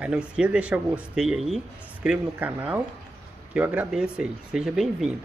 Aí não esqueça de deixar o gostei aí, se inscreva no canal, que eu agradeço aí. Seja bem-vindo.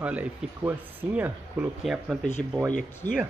Olha aí, ficou assim, ó. Coloquei a planta de boia aqui, ó.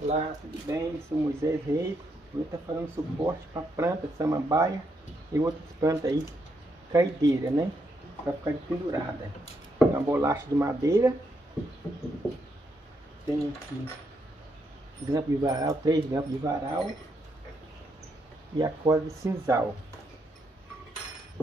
Olá, tudo bem? Sou Moisés Reis. Vou estar fazendo suporte para planta, samambaia e outras plantas aí, caideira, né? Para ficar pendurada. Uma bolacha de madeira. Tem aqui grampo de varal, três grampos de varal e a corda de cinzal.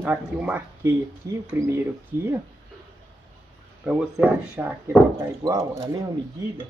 Aqui eu marquei aqui, o primeiro aqui, para você achar que ele está igual, na mesma medida.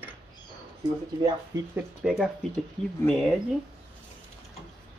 Se você tiver a fita, você pega a fita aqui, mede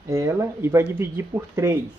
ela e vai dividir por 3.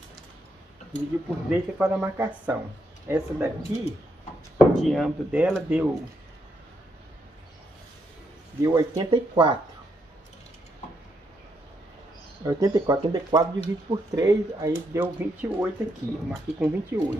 Dividir por 3 você faz a marcação. Essa daqui, o diâmetro dela deu deu 84. 84, 84 dividido por 3, aí deu 28 aqui. Eu marquei com 28.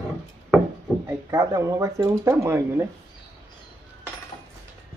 Aí cada uma vai ser um tamanho, né?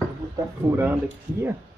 Eu vou estar furando aqui, ó.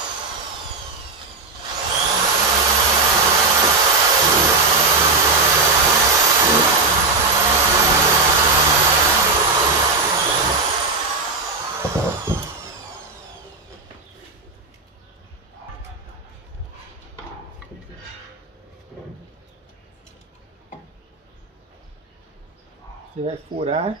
Você vai furar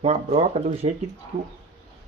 com a broca do jeito que o,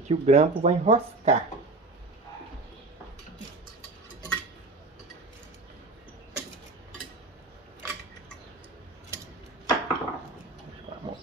que o grampo vai enroscar.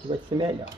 Aqui vai ser melhor.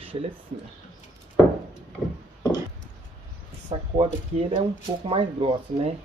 Deixa ele assim, ó. Essa corda aqui é um pouco mais grossa, né?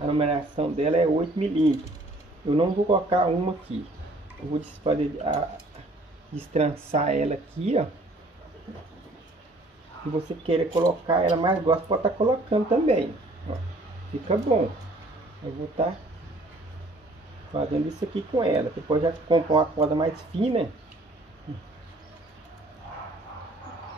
A numeração dela é 8 milímetros. Eu não vou colocar uma aqui. Eu vou fazer a, destrançar ela aqui, ó. Se você querer colocar ela mais grossa, pode estar tá colocando também. Ó. Fica bom. Eu vou estar tá fazendo isso aqui com ela. Você pode já comprar uma corda mais fina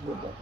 Vou dar,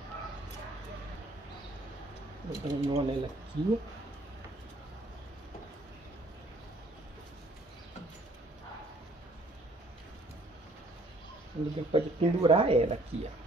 um nó nela aqui. Ele pode pendurar ela aqui, ó.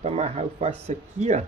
Para amarrar eu faço isso aqui, ó.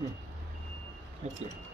Hum. Aqui, ó.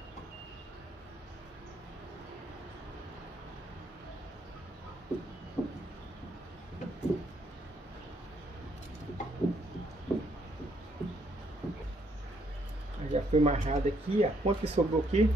Já foi amarrado aqui, a quanto que sobrou aqui.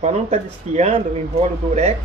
Para não estar tá desfiando, eu enrolo o durex.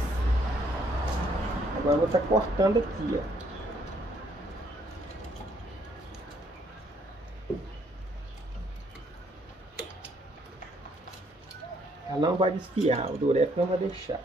Agora vou estar tá cortando aqui, ó. Ela não vai desfiar, o durex não vai deixar.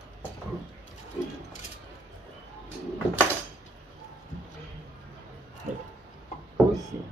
Assim.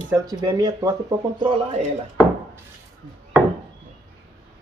Se ela tiver meia torta, vou controlar ela.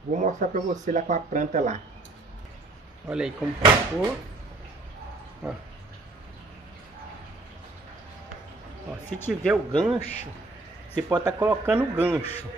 Vou mostrar pra você lá com a planta lá. Olha aí como ficou. Ó. Ó, se tiver o gancho, você pode estar tá colocando o gancho.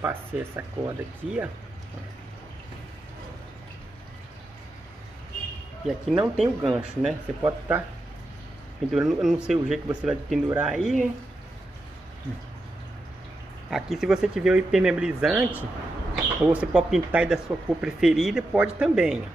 Passei essa corda aqui, ó. E aqui não tem o gancho, né? Você pode estar tá pendurando, eu não sei o jeito que você vai pendurar aí, hein? Aqui se você tiver o impermeabilizante, ou você pode pintar da sua cor preferida, pode também.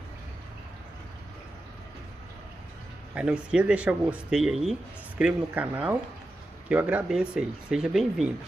Aí não esqueça de deixar o gostei aí, se inscreva no canal, que eu agradeço aí. Seja bem-vindo.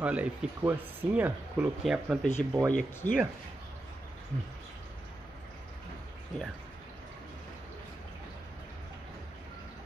Olha aí, ficou assim, ó. Coloquei a planta de boia aqui, ó. Yeah.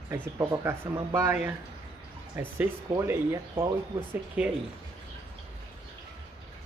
Aí você pode colocar samambaia. Aí você escolhe aí a qual que você quer aí.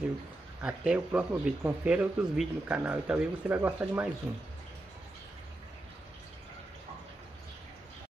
Eu, até o próximo vídeo. Confere outros vídeos no canal e talvez você vai gostar de mais um.